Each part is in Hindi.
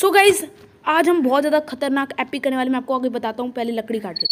सो so गाइज़ आज हम बहुत ज़्यादा खतरनाक एपिक करने वाले, मैं आपको आगे बताता हूँ, पहले लकड़ी काट ले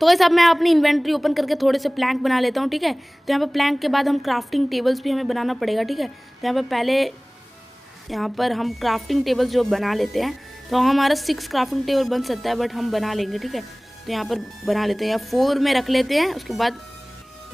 तो वैसे अब मैं अपनी इन्वेंट्री ओपन करके थोड़े से प्लैंक बना लेता हूँ, ठीक है? तो यहाँ पर प्लैंक के बाद हम क्राफ्टिंग टेबल्स भी हमें बनाना पड़ेगा, ठीक है? तो यहाँ पर पहले, यहाँ पर हम क्राफ्टिंग टेबल्स जो बना लेते हैं तो हमारा सिक्स क्राफ्टिंग टेबल बन सकता है बट हम बना लेंगे, ठीक है? तो यहाँ पर बना लेते हैं, या फोर में रख लेते हैं, उसके बाद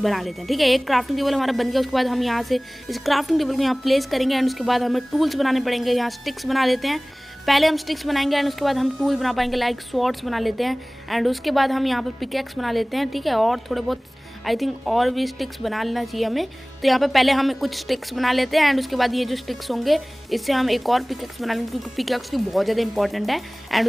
बना लेते हैं, ठीक है? एक क्राफ्टिंग टेबल हमारा बन गया, उसके बाद हम यहाँ से इस क्राफ्टिंग टेबल को यहाँ प्लेस करेंगे एंड उसके बाद हमें टूल्स बनाने पड़ेंगे। यहाँ स्टिक्स बना लेते हैं। पहले हम स्टिक्स बनाएँगे एंड उसके बाद हम टूल बना पाएँगे लाइक स्वॉर्ड्स बना लेते हैं एंड उसके बाद हम यहाँ पर पिकेक्स बना लेते हैं, ठीक है? और थोड़े बहुत आई थिंक और भी स्टिक्स बना लेना चाहिए हमें। तो यहाँ पे पहले हम कुछ स्टिक्स बना लेते हैं एंड उसके बाद ये जो स्टिक्स होंगे, इससे हम एक और पिकेक्स बना लेंगे क्योंकि पिकेक्स की बहुत ज़्यादा इंपॉर्टेंट है एंड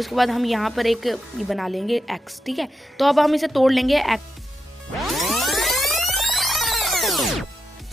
उसके बाद हम यहाँ पर एक बना लेंगे एक्स ठीक है? तो अब हम इसे तोड़ लेंगे एक्स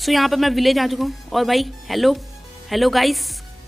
सो यहाँ पर मैं विलेज आ चुका हूँ। और भाई हेलो हेलो गाइस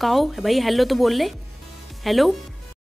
कहो भाई हेलो तो बोल ले। हेलो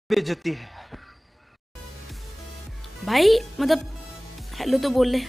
बेइज्जती है। भाई मतलब हेलो तो बोल ले।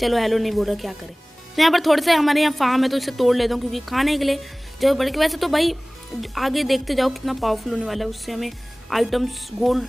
चलो हेलो नहीं बोल रहा क्या करें? तो यहाँ पर थोड़े से हमारे यहाँ फार्म है तो इसे तोड़ लेता हूँ क्योंकि खाने के लिए जब बड़े के वैसे तो भाई आगे देखते जाओ कितना पावरफुल होने वाला है। उससे हमें आइटम्स गोल्ड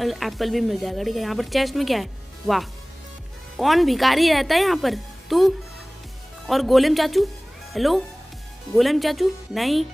एप्पल भी मिल जाएगा ठीक है? यहाँ पर चेस्ट में क्या है? वाह। कौन भिकारी रहता है यहाँ पर? तू? और गोलेम चाचू हेलो गोलेम चाचू नहीं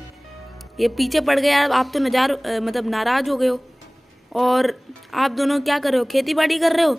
ये पीछे पड़ गया आप तो नजार मतलब नाराज़ हो गए हो। और आप दोनों क्या कर रहे हो खेती बाड़ी कर रहे हो?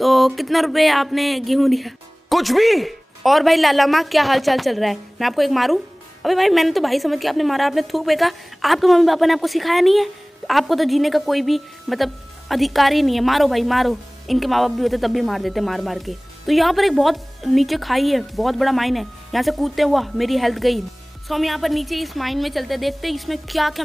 तो कितना रुपए आपने गेहूँ दिया? कुछ भी। और भाई लाला माँ क्या हाल चाल चल रहा है? मैं आपको एक मारूं? अबे भाई मैंने तो भाई समझ के आपने मारा आपने थूक फेंका। आपके मम्मी पापा ने आपको सिखाया नहीं है? आपको तो जीने का कोई भी मतलब अधिकार ही नहीं है। मारो भाई मारो। इनके माँ बाप भी होते तब भी मार देते मार मार के। तो यहाँ पर एक बहुत नीचे खाई है, बहुत बड़ा माइन है। यहाँ से कूदते हुआ मेरी हेल्थ गई। सो हम यहाँ पर नीचे इस माइन में चलते, देखते हैं इसमें क्या क्या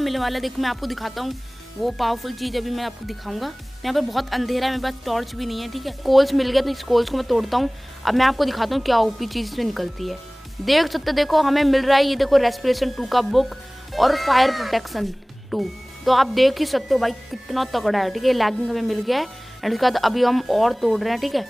मिलने वाला है। देखो, मैं आपको दिखाता हूँ। वो पावरफुल चीज़ अभी मैं आपको दिखाऊँगा। यहाँ पर बहुत अंधेरा है, मेरे पास टॉर्च भी नहीं है, ठीक है? कोल्स मिल गया तो इस कोल्स को मैं तोड़ता हूँ। अब मैं आपको दिखाता हूँ क्या ओपी चीज़ इसमें निकलती है। देख सकते देखो, हमें मिल रहा है ये देखो रेस्पिरेशन टू का बुक और फायर प्रोटेक्शन टू तो आप देख ही सकते हो भाई, कितना तगड़ा है, ठीक है? लैगिंग हमें मिल गया है। एंड उसके बाद अभी हम और तोड़ रहे हैं, ठीक है?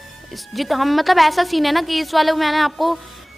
जित हम मतलब ऐसा सीन है ना कि इस वाले मैंने आपको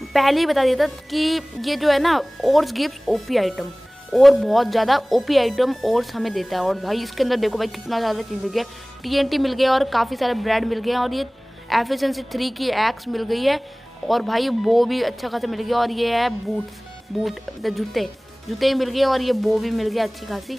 पहले ही बता दिया था कि ये जो है ना ओर्स गिफ्ट ओपी आइटम और बहुत ज़्यादा ओपी आइटम और हमें देता है। और भाई इसके अंदर देखो भाई कितना ज़्यादा चीज़ मिल गया। टी मिल गया और काफ़ी सारे ब्रेड मिल गए और ये एफिशेंसी थ्री की एक्स मिल गई है। और भाई बो भी अच्छा खासा मिल गया और ये है बूट मतलब जूते। जूते भी मिल गए और ये बो भी मिल गया अच्छी खासी।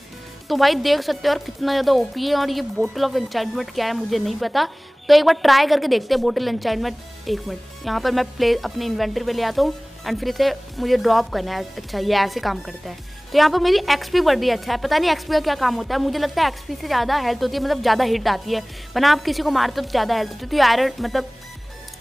तो भाई देख सकते हो और कितना ज़्यादा ओपी है और ये बोटल ऑफ़ इंचाइटमेंट क्या है मुझे नहीं पता। तो एक बार ट्राई करके देखते हैं बोटल इंचाइटमेंट एक मिनट यहाँ पर मैं प्ले अपने इन्वेंट्री पे ले आता हूँ एंड फिर इसे मुझे ड्रॉप करना है। अच्छा ये ऐसे काम करता है। तो यहाँ पर मेरी एक्सपी बढ़ रही है। अच्छा है पता नहीं एक्सपी का क्या काम होता है। मुझे लगता है एक्सपी से ज़्यादा हेल्थ होती है मतलब ज़्यादा हिट आती है। वरना आप किसी को मारते हो तो ज़्यादा हेल्थ होती है। तो आयरन मतलब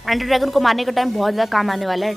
एंडर ड्रैगन को मारने का टाइम बहुत ज़्यादा काम आने वाला है।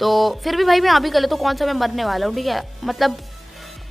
तो फिर भी भाई मैं अभी कर ले तो कौन सा मैं मरने वाला हूँ, ठीक है? मतलब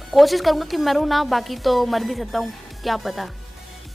कोशिश करूँगा कि मरूँ ना, बाकी तो मर भी सकता हूँ, क्या पता।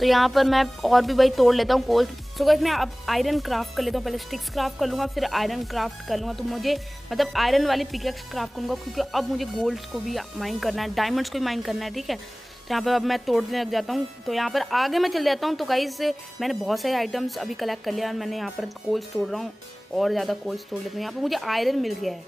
तो यहाँ पर मैं और भी भाई तोड़ लेता हूँ कोल। सो गैस मैं अब आयरन क्राफ्ट कर लेता हूँ, पहले स्टिक्स क्राफ्ट कर लूँगा, फिर आयरन क्राफ्ट कर लूँगा। तो मुझे मतलब आयरन वाली पिकेक्स क्राफ्ट करूँगा, क्योंकि अब मुझे गोल्ड्स को भी माइन करना है डायमंड्स को भी माइन करना है, ठीक है? तो यहाँ पर अब मैं तोड़ने लग जाता हूँ। तो यहाँ पर आगे मैं चल जाता हूँ। तो गाइस मैंने बहुत सारे आइटम्स अभी कलेक्ट कर लिया और मैंने यहाँ पर कोल्स तोड़ रहा हूँ, और ज़्यादा कोल्स तोड़ लेता हूँ। यहाँ पर मुझे आयरन मिल गया है।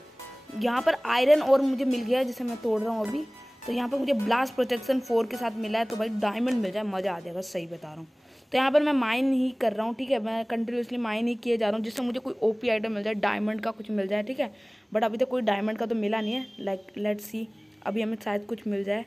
यहाँ पर आयरन और मुझे मिल गया है, जिसे मैं तोड़ रहा हूँ अभी। तो यहाँ पर मुझे ब्लास्ट प्रोटेक्शन फोर के साथ मिला है तो भाई डायमंड मिल जाए, मज़ा आ जाएगा, सही बता रहा हूँ। तो यहाँ पर मैं माइन ही कर रहा हूँ, ठीक है? मैं कंटिन्यूसली माइन ही किए जा रहा हूँ, जिससे मुझे कोई ओपी आइटम मिल जाए डायमंड का कुछ मिल जाए, ठीक है? बट अभी तक तो कोई डायमंड का तो मिला नहीं है लाइक लेट सी अभी हमें शायद कुछ मिल जाए।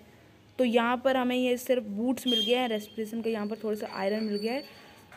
तो यहाँ पर हमें ये सिर्फ़ बूट्स मिल गए हैं रेस्पिरेशन का यहाँ पर थोड़ा सा आयरन मिल गया है।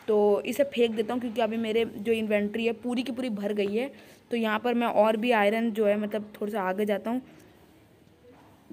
तो इसे फेंक देता हूँ, क्योंकि अभी मेरे जो इन्वेंट्री है, पूरी की पूरी भर गई है। तो यहाँ पर मैं और भी आयरन जो है मतलब थोड़ा सा आगे जाता हूँ।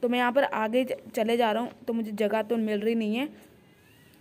तो मैं यहाँ पर आगे चले जा रहा हूँ तो मुझे जगह तो मिल रही नहीं है।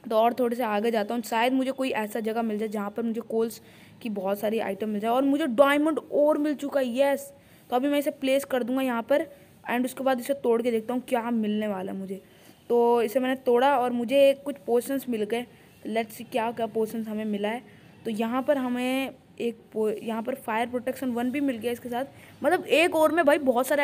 तो और थोड़े से आगे जाता हूँ, शायद मुझे कोई ऐसा जगह मिल जाए जहाँ पर मुझे कोल्स की बहुत सारी आइटम मिल जाए और मुझे डायमंड और मिल चुका है येस तो अभी मैं इसे प्लेस कर दूँगा यहाँ पर एंड उसके बाद इसे तोड़ के देखता हूँ क्या मिलने वाला है मुझे। तो इसे मैंने तोड़ा और मुझे कुछ पोर्शंस मिल गए। लेट्स क्या क्या पोर्शंस हमें मिला है। तो यहाँ पर हमें एक यहाँ पर फायर प्रोटेक्शन वन भी मिल गया इसके साथ। मतलब एक और में भाई बहुत सारे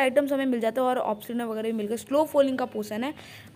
आइटम्स हमें मिल जाते हैं और ऑप्शन वगैरह भी मिल गए। स्लो फॉलिंग का पोषण है।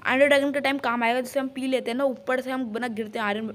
आयरन ड्रैगन का टाइम काम आएगा, जिससे हम पी लेते हैं ना, ऊपर से हम बना गिरते हैं आयरन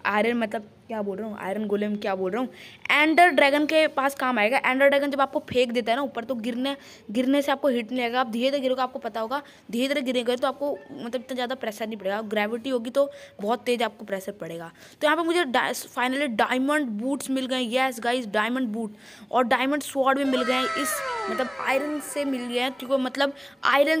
आयरन मतलब क्या बोल रहा हूँ? आयरन गोलेम क्या बोल रहा हूँ? एंडर ड्रैगन के पास काम आएगा। एंडर ड्रैगन जब आपको फेंक देता है ना ऊपर तो गिरने गिरने से आपको हिट नहीं आएगा। आप धीरे धीरे गिरोगे, आपको पता होगा धीरे धीरे गिरेंगे तो आपको मतलब इतना ज़्यादा प्रेशर नहीं पड़ेगा। ग्रेविटी होगी तो बहुत तेज़ आपको प्रेशर पड़ेगा। तो यहाँ पर मुझे फाइनली डायमंड बूट्स मिल गए। येस गाइज़ डायमंड बूट और डायमंड स्वॉर्ड भी मिल गए इस मतलब आयरन से मिल गए हैं। क्योंकि मतलब आयरन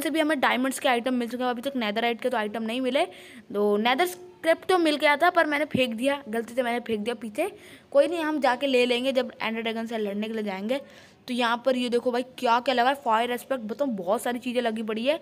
से भी हमें डायमंड्स के आइटम मिल चुके हैं। अभी तक नैदर के तो आइटम नहीं मिले। तो नैदर स्क्रिप्ट तो मिल गया था, पर मैंने फेंक दिया, गलती से मैंने फेंक दिया पीछे। कोई नहीं, हम जाके ले लेंगे जब एंडर ड्रैगन से लड़ने के लिए जाएँगे। तो यहाँ पर ये देखो भाई, क्या क्या लगा है फायर रेस्पेक्ट बताओ बहुत सारी चीज़ें लगी पड़ी है।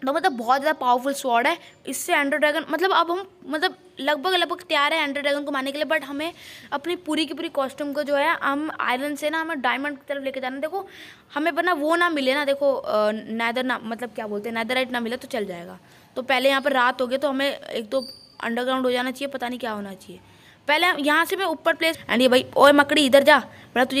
तो मतलब बहुत ज़्यादा पावरफुल स्वॉर्ड है। इससे एंडर ड्रैगन मतलब अब हम मतलब लगभग लगभग तैयार है एंडर ड्रैगन को मारने के लिए बट हमें अपनी पूरी की पूरी कॉस्ट्यूम को जो है, हम आयरन से ना, हमें डायमंड की तरफ़ लेके जाना देखो, हमें बना वो ना मिले ना, देखो नैदर ना मतलब क्या बोलते हैं नैदराइट ना मिले तो चल जाएगा। तो पहले यहाँ पर रात हो गई तो हमें एक तो अंडरग्राउंड हो जाना चाहिए, पता नहीं क्या होना चाहिए। पहले यहाँ से मैं ऊपर प्लेस एंड ये भाई, ओए मकड़ी, इधर जा। मैं तुझे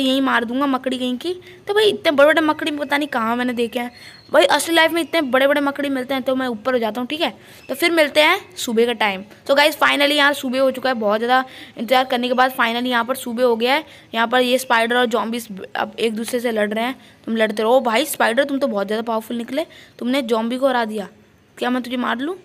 यहीं मार दूँगा, मकड़ी कहीं की। तो भाई, इतने बड़े बड़े मकड़ी, पता नहीं कहाँ मैंने देखे हैं। भाई, असली लाइफ में इतने बड़े बड़े मकड़ी मिलते हैं तो मैं ऊपर हो जाता हूँ, ठीक है? तो फिर मिलते हैं सुबह का टाइम तो गाइज़ फाइनली यहाँ सुबह हो चुका है, बहुत ज़्यादा इंतज़ार करने के बाद फाइनली यहाँ पर सुबह हो गया है। यहाँ पर ये स्पाइडर और जॉम्बिस अब एक दूसरे से लड़ रहे हैं। तुम लड़ते रहो। भाई स्पाइडर तुम तो बहुत ज़्यादा पावरफुल निकले। तुमने जॉम्बी को हरा दिया। क्या मैं तुझे मार लूँ?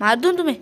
मार दूँ तुम्हें?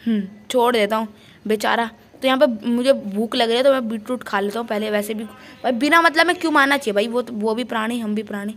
हम्म, छोड़ देता हूँ बेचारा। तो यहाँ पर मुझे भूख लग रही है तो मैं बीटरूट खा लेता हूँ पहले वैसे भी। भाई बिना मतलब में क्यों मारना चाहिए? भाई वो तो वो भी प्राणी हम भी प्राणी।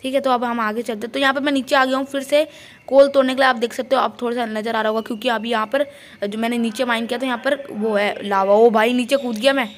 ठीक है तो अब हम आगे चलते तो यहाँ पर मैं नीचे आ गया हूँ फिर से कोल तोड़ने के लिए आप देख सकते हो आप थोड़ा सा नज़र आ रहा होगा क्योंकि अभी यहाँ पर जो मैंने नीचे माइन किया तो यहाँ पर वो है लावा। वो भाई नीचे कूद गया मैं।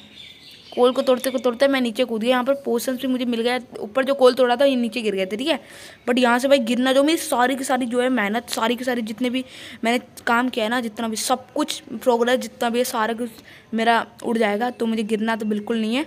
कोल को तोड़ते को तोड़ते मैं नीचे कूद गया यहाँ पर पोर्सन भी मुझे मिल गया, ऊपर जो कोल तोड़ा था ये नीचे गिर गए थे, ठीक है? बट यहाँ से भाई गिरना जो मेरी सारी की सारी जो है मेहनत, सारी की सारी जितने भी मैंने काम किया है ना, जितना भी सब कुछ प्रोग्रेस जितना भी है सारा कुछ मेरा उड़ जाएगा तो मुझे गिरना तो बिल्कुल नहीं है।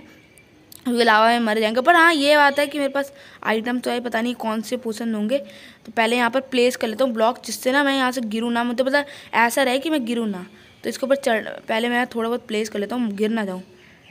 उसके अलावा में मर जाएँगे पर हाँ ये बात है कि मेरे पास आइटम तो है, पता नहीं कौन से पोषण होंगे। तो पहले यहाँ पर प्लेस कर लेता हूँ ब्लॉक जिससे ना मैं यहाँ से गिरूँ ना मतलब पता ऐसा रहे कि मैं गिरूँ ना। तो इसके ऊपर चढ़, पहले मैं थोड़ा बहुत प्लेस कर लेता हूँ, गिर ना जाऊँ।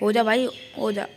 हो जा भाई, हो जा।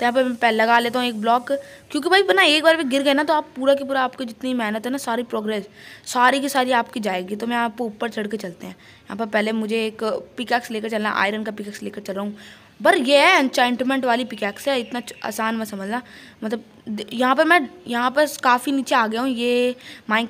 तो यहाँ पर मैं पहले लगा लेता हूँ एक ब्लॉक क्योंकि भाई बना एक बार भी गिर गए ना तो आप पूरा की पूरा आपकी जितनी मेहनत है ना, सारी प्रोग्रेस सारी की सारी आपकी जाएगी। तो मैं आपको ऊपर चढ़ के चलते हैं। यहाँ पर पहले मुझे एक पिकैक्स लेकर चलना आयरन का पिकैक्स लेकर चल रहा हूँ। पर ये है एनचाइंटमेंट वाली पिकैक्स है, इतना आसान मैं समझना। मतलब यहाँ पर मैं यहाँ पर काफ़ी नीचे आ गया हूँ। ये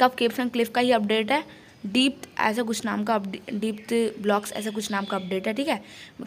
ऑफ़ केप्स एंड क्लिफ का ही अपडेट है। डीप ऐसा कुछ नाम का डीप ब्लॉक्स ऐसा कुछ नाम का अपडेट है, ठीक है?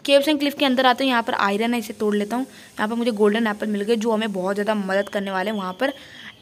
केव्स एंड क्लिफ के अंदर आते हैं, यहाँ पर आयरन है, इसे तोड़ लेता हूँ। यहाँ पर मुझे गोल्डन एप्पल मिल गए, जो हमें बहुत ज़्यादा मदद करने वाले हैं, वहाँ पर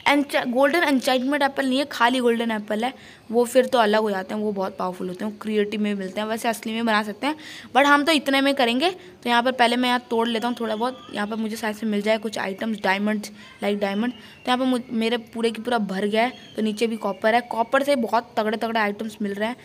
गोल्डन एंचाइटमेंट एप्पल नहीं है, खाली गोल्डन एप्पल है। वो फिर तो अलग हो जाते हैं, वो बहुत पावरफुल होते हैं क्रिएटिव में मिलते हैं, वैसे असली में बना सकते हैं। बट हम तो इतने में करेंगे तो यहाँ पर पहले मैं यहाँ तोड़ लेता हूँ थोड़ा बहुत। यहाँ पर मुझे शायद से मिल जाए कुछ आइटम्स डायमंड लाइक डायमंड तो यहाँ पर मेरे पूरे की पूरा भर गया है तो नीचे भी कॉपर है। कॉपर से बहुत तगड़े तगड़े आइटम्स मिल रहे हैं।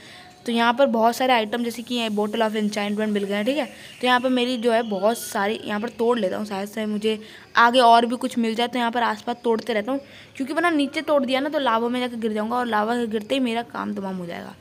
तो यहाँ पर बहुत सारे आइटम जैसे कि बोटल ऑफ़ इंचाइनमेंट मिल गए हैं ठीक है? तो यहाँ पर मेरी जो है बहुत सारी यहाँ पर तोड़ लेता हूँ, शायद से मुझे आगे और भी कुछ मिल जाए तो यहाँ पर आसपास तोड़ते रहता हूँ, क्योंकि मैंने नीचे तोड़ दिया ना तो लावा में जाकर गिर जाऊँगा और लावा के गिरते ही मेरा काम तमाम हो जाएगा।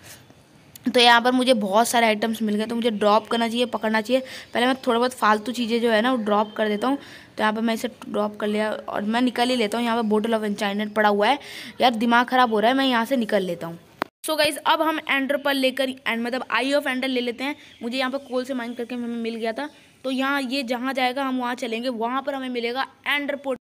तो यहाँ पर मुझे बहुत सारे आइटम्स मिल गए तो मुझे ड्रॉप करना चाहिए, पकड़ना चाहिए। पहले मैं थोड़ा बहुत फालतू चीज़ें जो है ना वो ड्रॉप कर देता हूँ तो यहाँ पर मैं इसे ड्रॉप कर लिया और मैं निकल ही लेता हूँ, यहाँ पर बोटल ऑफ़ इंचाइनेट पड़ा हुआ है। यार दिमाग ख़राब हो रहा है, मैं यहाँ से निकल लेता हूँ। सो so गाइज़ अब हम एंडर पर लेकर एंड मतलब आई ऑफ़ एंडर ले लेते हैं। मुझे यहाँ पर कोल से माइंड करके हमें मिल गया था। तो यहाँ ये जहाँ जाएगा, हम वहाँ चलेंगे। वहाँ पर हमें मिलेगा ender port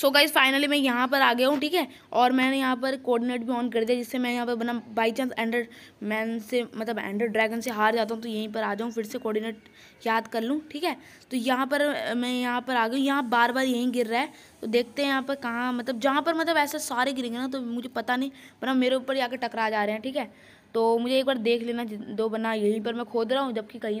so guys finally मैं यहाँ पर आ गया हूँ, ठीक है? और मैंने यहाँ पर कोऑर्डिनेट भी ऑन कर दिया, जिससे मैं यहाँ पर बना बाई चांस एंडर मैन से मतलब एंडर ड्रैगन से हार जाता हूँ तो यहीं पर आ जाऊँ, फिर से कोऑर्डिनेट याद कर लूँ, ठीक है? तो यहाँ पर मैं यहाँ पर आ गई यहाँ बार बार यहीं गिर रहा है। तो देखते हैं यहाँ पर कहाँ मतलब जहाँ पर मतलब ऐसे सारे गिरेंगे ना तो मुझे पता नहीं वरना मेरे ऊपर जाकर टकरा जा रहे हैं, ठीक है? तो मुझे एक बार देख लेना दो बना, यहीं पर मैं खोद रहा हूँ, जबकि कहीं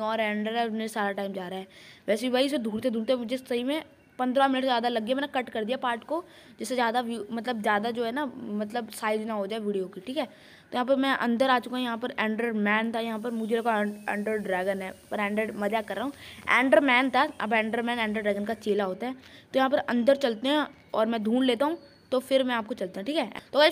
और एंडर है उन्हें सारा टाइम जा रहा है। वैसे भाई, इसे ढूंढते ढूंढते मुझे सही में पंद्रह मिनट ज़्यादा लग गया, मैंने कट कर दिया पार्ट को, जिससे ज़्यादा व्यू मतलब ज़्यादा जो है ना मतलब साइज़ ना हो जाए वीडियो की, ठीक है? तो यहाँ पर मैं अंदर आ चुका हूँ, यहाँ पर एंडर मैन था, यहाँ पर मुझे लगा एंडर ड्रैगन है, पर एंडर मज़ा कर रहा हूँ। एंडर मैन था, अब एंडर मैन एंडर ड्रैगन का चेला होता है। तो यहाँ पर अंदर चलते हैं और मैं ढूंढ लेता हूँ तो फिर मैं आपको चलता हूँ, ठीक है? तो भाई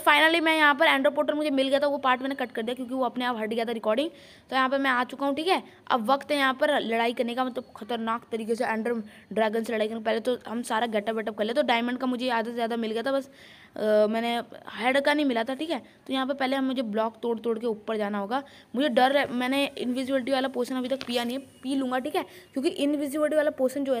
फाइनली मैं यहाँ पर एंड्रो पोर्टर मुझे मिल गया था, वो पार्ट मैंने कट कर दिया क्योंकि वो अपने आप हट गया था रिकॉर्डिंग तो यहाँ पर मैं आ चुका हूँ, ठीक है? अब वक्त है यहाँ पर लड़ाई करने का मतलब खतरनाक तरीके से एंड्रो ड्रैगन से लड़ाई करने पहले तो हम सारा गेटअप वेटअप कर ले तो डायमंड का मुझे आधा से ज़्यादा मिल गया था, बस मैंने हेड का नहीं मिला था, ठीक है? तो यहाँ पर पहले हम मुझे ब्लॉक तोड़ तोड़ के ऊपर जाना होगा। मुझे डर है, मैंने इनविजिबिलिटी वाला पोर्सन अभी तक पिया नहीं है, पी लूँगा, ठीक है? क्योंकि इनविजिबिलिटी वाला पोर्सन जो है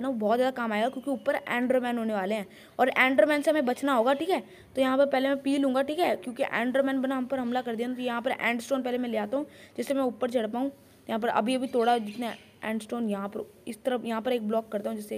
ना, वो बहुत ज़्यादा काम आएगा क्योंकि ऊपर एंड्रोमैन होने वाले हैं। और एंड्रोमैन से हमें बचना होगा, ठीक है? तो यहाँ पर पहले मैं पी लूँगा, ठीक है? क्योंकि एंड्रोमैन बना, हम पर हमला कर दिया तो यहाँ पर एंड स्टोन पहले मैं ले आता हूँ, जिससे मैं ऊपर चढ़ पाऊँ। यहाँ पर अभी अभी थोड़ा जितने एंड स्टोन यहाँ पर, इस तरफ़ यहाँ पर एक ब्लॉक करता हूँ, जिससे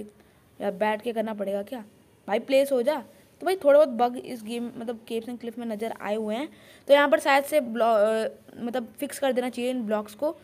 यार बैठ के करना पड़ेगा क्या? भाई प्लेस हो जा। तो भाई, थोड़े बहुत बग इस गेम मतलब केप्स एंड क्लिफ में नज़र आए हुए हैं। तो यहाँ पर शायद से मतलब फिक्स कर देना चाहिए इन ब्लॉक्स को।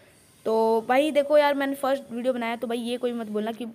तो भाई, देखो यार, मैंने फ़र्स्ट वीडियो बनाया तो भाई ये कोई मत बोलना कि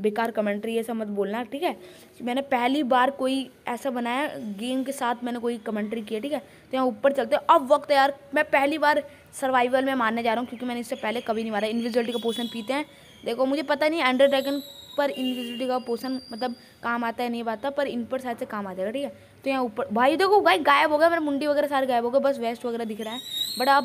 बेकार कमेंट्री ऐसा मत बोलना, ठीक है? मैंने पहली बार कोई ऐसा बनाया गेम के साथ मैंने कोई कमेंट्री किया, ठीक है? तो यहाँ ऊपर चलते हैं। अब वक्त यार, मैं पहली बार सर्वाइवल में मारने जा रहा हूँ, क्योंकि मैंने इससे पहले कभी नहीं मारा। इन्विजिबिलिटी का पोषण पीते हैं। देखो, मुझे पता नहीं एंडर ड्रैगन पर इनविजिबिलिटी का पोषण मतलब काम आता है, नहीं आता, पर इन पर शायद से काम आ जाएगा ठीक है? तो यहाँ ऊपर, भाई देखो, भाई गायब हो गया मेरा मुंडी वगैरह सारे गायब हो गए, बस वेस्ट वगैरह दिख रहा है। बट आप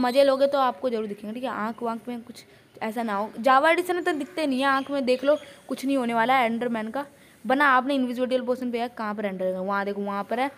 मज़े लोगे तो आपको ज़रूर दिखेंगे, ठीक है? आँख वाँख में कुछ ऐसा ना हो। जावा एडिशन तो दिखते नहीं है, आँख में देख लो, कुछ नहीं होने वाला है एंडरमैन का। बना आपने इन्विजिबिलिटी पोर्सन पे है कहाँ पर एंडर है? वहाँ देखो, वहाँ पर है।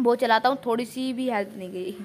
वो चलाता हूँ, थोड़ी सी भी हेल्प नहीं गई।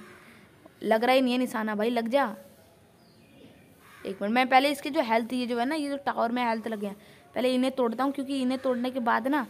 लग रहा ही नहीं है निशाना भाई, लग जा। एक मिनट, मैं पहले इसके जो हेल्थ ये जो है ना, ये जो टावर में हेल्थ लगे हैं, पहले इन्हें तोड़ता हूँ, क्योंकि इन्हें तोड़ने के बाद ना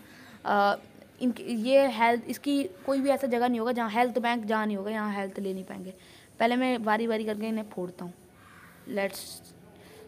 इन ये हेल्थ इसकी कोई भी ऐसा जगह नहीं होगा जहाँ हेल्थ बैंक जहाँ नहीं होगा, यहाँ हेल्थ ले नहीं पाएँगे। पहले मैं बारी बारी करके इन्हें फोड़ता हूँ। लेट्स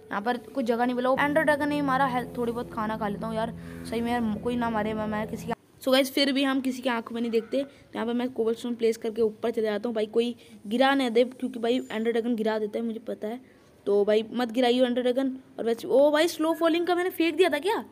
यहाँ पर कुछ जगह नहीं बोला एंडर ड्रैगन नहीं मारा हेल्थ थोड़ी बहुत खाना खा लेता हूँ यार। सही में यार कोई ना मारे मैं, मैं किसी का सो गाइज़ फिर भी हम किसी की आँखों में नहीं देखते। यहाँ पर मैं कोबल स्टोन प्लेस करके ऊपर चले जाता हूँ। भाई कोई गिरा नहीं दे क्योंकि भाई एंडर ड्रैगन गिरा देता है मुझे पता है। तो भाई मत गिराइए ड्रैगन और वैसे ओ भाई स्लो फॉलिंग का मैंने फेंक दिया था क्या?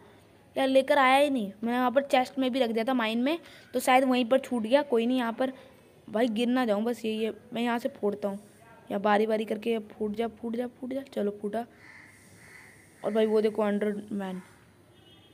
यार लेकर आया ही नहीं। मैंने वहाँ पर चेस्ट में भी रख दिया था माइन में। तो शायद वहीं पर छूट गया कोई नहीं यहाँ पर। भाई गिर ना जाऊँ बस यही है। मैं यहाँ से फोड़ता हूँ। या बारी बारी करके फूट जा फूट जा फूट जा। चलो फूटा। और भाई वो देखो अंडर मैन।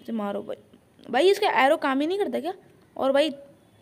इसे मारो भाई। भाई इसका एरो काम ही नहीं करता क्या? और भाई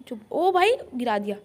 चुप। ओ भाई, गिरा दिया।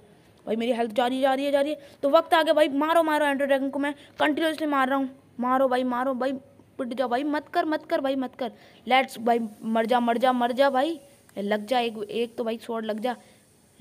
भाई मेरी हेल्थ जा रही जा रही है, जा रही है। तो वक्त आ गया भाई। मारो मारो एंड्रो ड्रैगन को मैं कंटिन्यूसली मार रहा हूँ। मारो भाई मारो भाई। पिट जाओ भाई। मत कर मत कर भाई, मत कर। लेट्स भाई, मर जा मर जा मर जा भाई। लग जा एक एक तो भाई शॉट लग जा।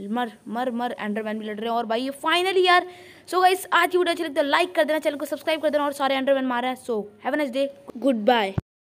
मर मर मर एंडरमैन भी लड़ रहे हैं। और भाई ये फाइनली यार सो so गाइस आज की वीडियो अच्छी लगती है लाइक कर देना चैनल को सब्सक्राइब कर देना। और सारे एंडरमैन मारा हैं so have a nice day goodbye